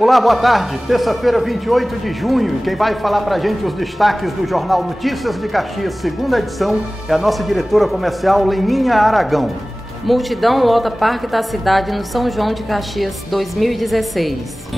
Olá, boa tarde. Terça-feira, 28 de junho. Quem vai falar para a gente os destaques do Jornal Notícias de Caxias, segunda edição, é a nossa diretora comercial, Leninha Aragão. Multidão lota Parque da Cidade no São João de Caxias 2016.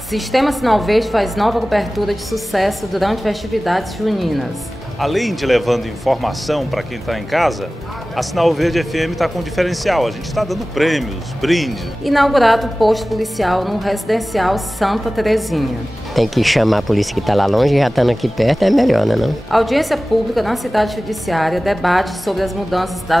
Sistema Sinal Verde faz nova cobertura de sucesso durante festividades juninas. Além de levando informação para quem está em casa, a Sinal Verde FM está com diferencial. A gente está dando prêmios, brindes. Inaugurado posto policial no residencial Santa Terezinha. Tem que chamar a polícia que está lá longe e já estando aqui perto é melhor, né não? Audiência pública na cidade judiciária debate sobre as mudanças da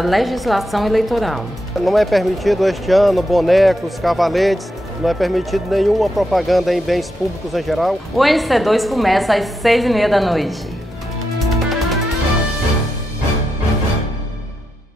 legislação eleitoral. Não é permitido este ano bonecos, cavaletes, não é permitido nenhuma propaganda em bens públicos em geral. O NC2 começa às seis e meia da noite.